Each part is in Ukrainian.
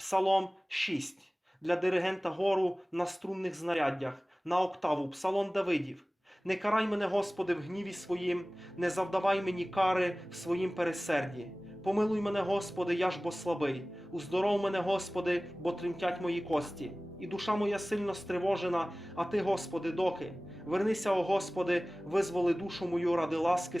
Псалом 6 для диригента гору на струнних знаряддях, на октаву, псалом Давидів. Не карай мене, Господи, в гніві своїм, не завдавай мені кари в своїм пересерді. Помилуй мене, Господи, я ж бо слабий. Уздоров мене, Господи, бо тремтять мої кості. І душа моя сильно стривожена, а Ти, Господи, доки. Вернися, о Господи, визволи душу мою ради ласки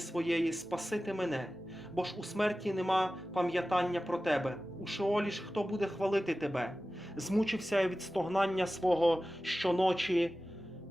своєї, спасити мене. Бо ж у смерті нема пам'ятання про тебе. У Шеолі ж хто буде хвалити тебе? Змучився я від стогнання свого щоночі,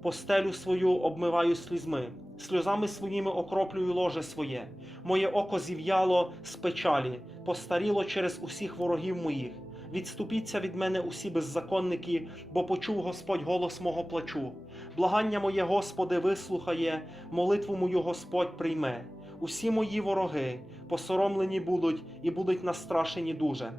постелю свою обмиваю слізьми, сльозами своїми окроплюю ложе своє. Моє око зів'яло з печалі, постаріло через усіх ворогів моїх. Відступіться від мене усі беззаконники, бо почув Господь голос мого плачу. Благання моє, Господи, вислухає, молитву мою Господь прийме. Усі мої вороги посоромлені будуть і будуть настрашені дуже.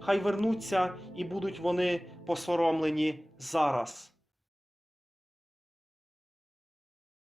Хай вернуться і будуть вони посоромлені зараз.